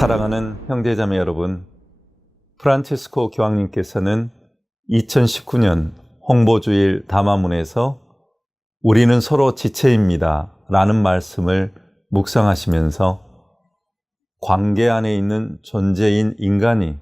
사랑하는 형제자매 여러분, 프란치스코 교황님께서는 2019년 홍보주일 담화문에서 우리는 서로 지체입니다. 라는 말씀을 묵상하시면서 관계 안에 있는 존재인 인간이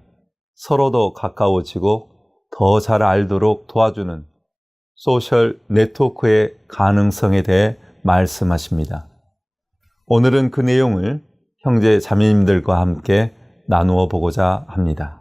서로 더 가까워지고 더 잘 알도록 도와주는 소셜 네트워크의 가능성에 대해 말씀하십니다. 오늘은 그 내용을 형제 자매님들과 함께 나누어 보고자 합니다.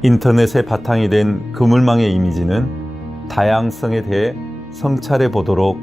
인터넷의 바탕이 된 그물망의 이미지는 다양성에 대해 성찰해 보도록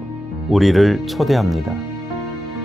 우리를 초대합니다.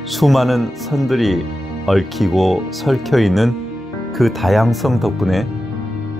수많은 선들이 얽히고 설켜 있는 그 다양성 덕분에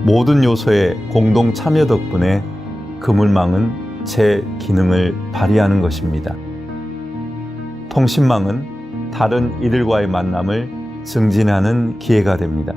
모든 요소의 공동 참여 덕분에 그물망은 제 기능을 발휘하는 것입니다. 통신망은 다른 이들과의 만남을 증진하는 기회가 됩니다.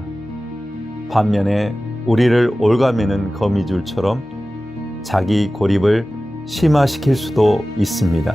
반면에 우리를 올가매는 거미줄처럼 자기 고립을 심화시킬 수도 있습니다.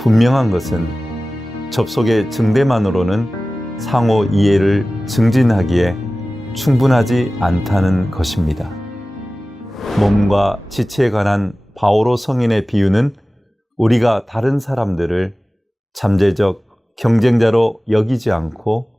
분명한 것은 접속의 증대만으로는 상호 이해를 증진하기에 충분하지 않다는 것입니다. 몸과 지체에 관한 바오로 성인의 비유는 우리가 다른 사람들을 잠재적 경쟁자로 여기지 않고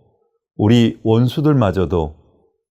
우리 원수들마저도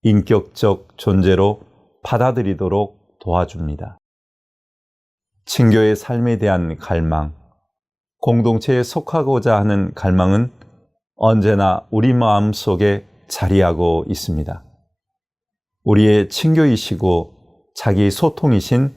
인격적 존재로 받아들이도록 도와줍니다. 친교의 삶에 대한 갈망, 공동체에 속하고자 하는 갈망은 언제나 우리 마음 속에 자리하고 있습니다. 우리의 친교이시고 자기 소통이신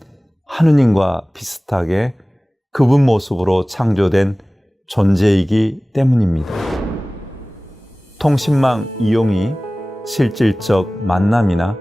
하느님과 비슷하게 그분 모습으로 창조된 존재이기 때문입니다. 통신망 이용이 실질적 만남이나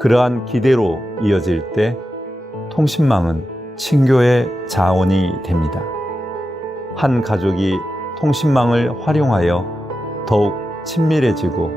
그러한 기대로 이어질 때 통신망은 친교의 자원이 됩니다. 한 가족이 통신망을 활용하여 더욱 친밀해지고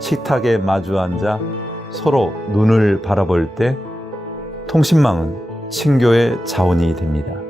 식탁에 마주 앉아 서로 눈을 바라볼 때 통신망은 친교의 자원이 됩니다.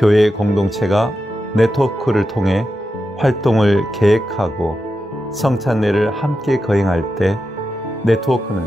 교회 공동체가 네트워크를 통해 활동을 계획하고 성찬례를 함께 거행할 때 네트워크는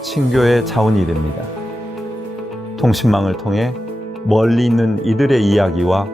친교의 자원이 됩니다. 통신망을 통해 멀리 있는 이들의 이야기와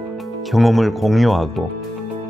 경험을 공유하고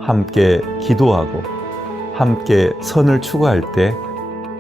함께 기도하고 함께 선을 추구할 때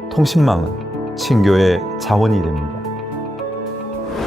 통신망은 친교의 자원이 됩니다.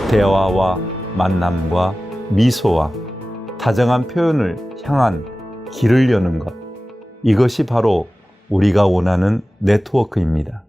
대화와 만남과 미소와 다정한 표현을 향한 길을 여는 것. 이것이 바로 우리가 원하는 네트워크입니다.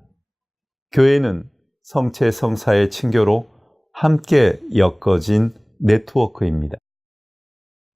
교회는 성체 성사의 친교로 함께 엮어진 네트워크입니다.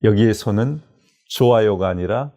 여기에서는 좋아요가 아니라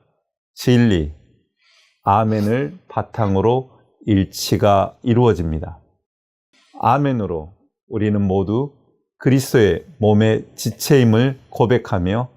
진리, 아멘을 바탕으로 일치가 이루어집니다. 아멘으로 우리는 모두 그리스도의 몸의 지체임을 고백하며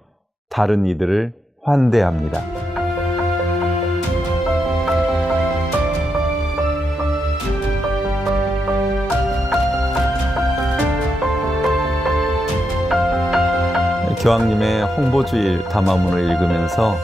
다른 이들을 환대합니다. 교황님의 홍보주일 담화문을 읽으면서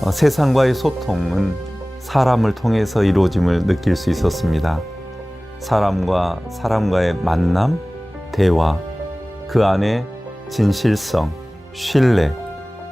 어, 세상과의 소통은 사람을 통해서 이루어짐을 느낄 수 있었습니다. 사람과 사람과의 만남, 대화, 그 안에 진실성, 신뢰,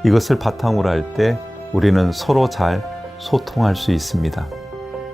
이것을 바탕으로 할 때 우리는 서로 잘 소통할 수 있습니다.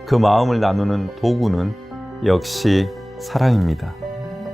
그 마음을 나누는 도구는 역시 사랑입니다.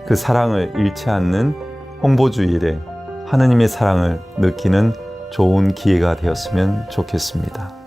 그 사랑을 잃지 않는 홍보주일에 하느님의 사랑을 느끼는 좋은 기회가 되었으면 좋겠습니다.